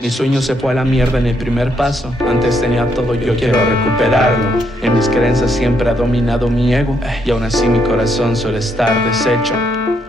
Mi sueño se fue a la mierda en el primer paso. Antes tenía todo, yo quiero recuperarlo. En mis creencias siempre ha dominado mi ego. Y aún así mi corazón suele estar deshecho.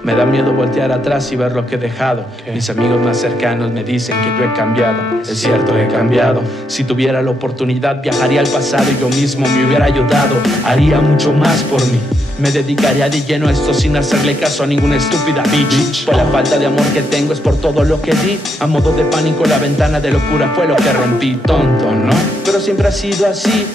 Me da miedo voltear atrás y ver lo que he dejado. Mis amigos más cercanos me dicen que yo he cambiado. Es cierto, he cambiado. Si tuviera la oportunidad, viajaría al pasado y yo mismo me hubiera ayudado. Haría mucho más por mí. Me dedicaría de lleno a esto sin hacerle caso a ninguna estúpida bitch. Por la falta de amor que tengo es por todo lo que di. A modo de pánico, la ventana de locura fue lo que rompí. Tonto, ¿no? Pero siempre ha sido así.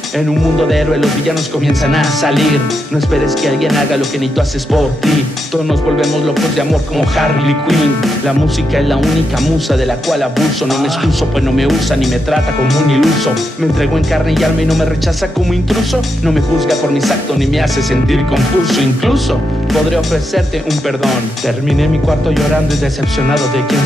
En un mundo de héroes, los villanos comienzan a salir. No esperes que alguien haga lo que ni tú haces por ti. Todos nos volvemos locos de amor como Harley Quinn. La música es la única musa de la cual abuso. No me excuso, pues no me usa ni me trata como un iluso. Me entrego en carne y alma y no me rechaza como intruso. No me juzga por mis actos ni me hace sentir confuso incluso podré ofrecerte un perdón. Terminé mi cuarto llorando y decepcionado de quién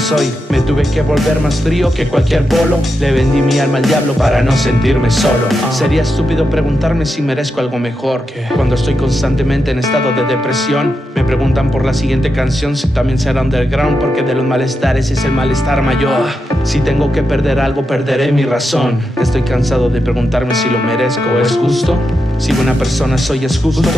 soy. Me tuve que volver más frío que cualquier polo. Le vendí mi alma al diablo para no sentirme solo. Ah. Sería estúpido preguntarme si merezco algo mejor. Cuando estoy constantemente en estado de depresión, me preguntan por la siguiente canción si también será underground, porque de los malestares es el malestar mayor. Ah. Si tengo que perder algo, perderé mi razón. Estoy cansado de preguntarme si lo merezco es justo. Si una persona soy es justo,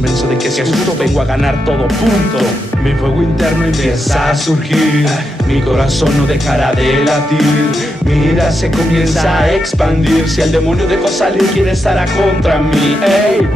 me autoconvenzo de que si justo vengo a ganar todo, punto. Mi fuego interno empieza a surgir, mi corazón no dejará de latir, mi ira se comienza a expandir. Si el demonio dejó salir, ¿quién estará contra mí? Ey,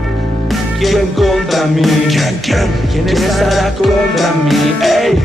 ¿quién contra mí? ¿Quién, quién? ¿Quién estará contra mí? Ey,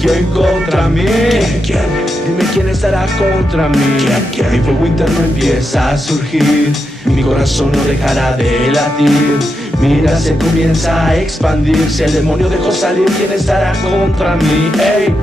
¿quién contra mí? ¿Quién, quién? Dime quién estará contra mí. ¿Quién, quién? Mi fuego interno empieza a surgir, mi corazón no dejará de latir. Mira, se comienza a expandir. Si el demonio dejó salir, ¿quién estará contra mí? Ey,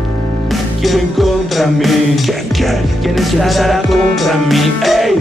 ¿quién contra mí? ¿Quién, quién? ¿Quién estará contra mí? Ey,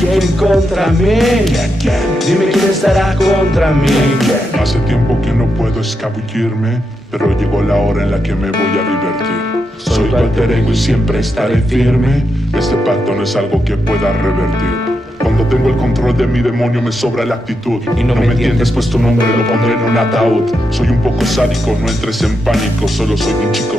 ¿quién contra mí? ¿Quién, quién? Dime quién estará contra mí. ¿Quién? Hace tiempo que no puedo escabullirme, pero llegó la hora en la que me voy a divertir. Soy tu alter ego y siempre estaré firme. Este pacto no es algo que pueda revertir. Cuando tengo el control de mi demonio me sobra la actitud. Y no me entiendes, pues tu nombre lo pondré en un ataúd. Soy un poco sádico, no entres en pánico. Solo soy un chico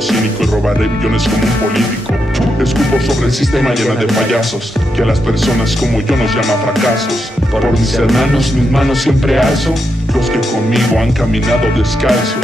cínico y robaré millones como un político. Escupo sobre el sistema llena de payasos, que a las personas como yo nos llama fracasos. Por mis hermanos mis manos siempre alzo, los que conmigo han caminado descalzos.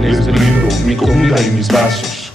Les brindo mi comida y mis vasos,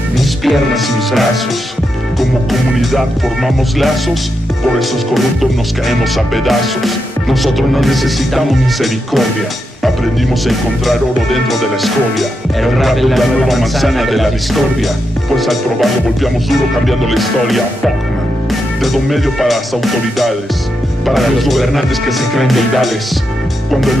mis piernas y mis brazos. Como comunidad formamos lazos, por esos corruptos nos caemos a pedazos. Nosotros no necesitamos misericordia. Aprendimos a encontrar oro dentro de la escoria. El rap es la nueva manzana de la discordia. Pues al probarlo golpeamos duro cambiando la historia. Fuckman. Dedo medio para las autoridades. Para los gobernantes que se creen deidades. Cuando el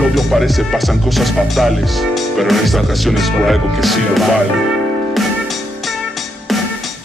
odio aparece pasan cosas fatales. Pero en esta ocasión es por algo que sí lo vale.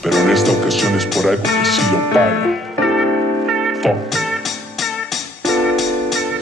Pero en esta ocasión es por algo que sí lo vale.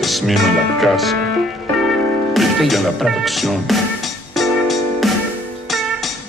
Es mimo en la casa. Y en la producción.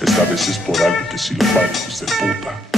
Esta vez es por algo que sí lo vale, hijos de puta.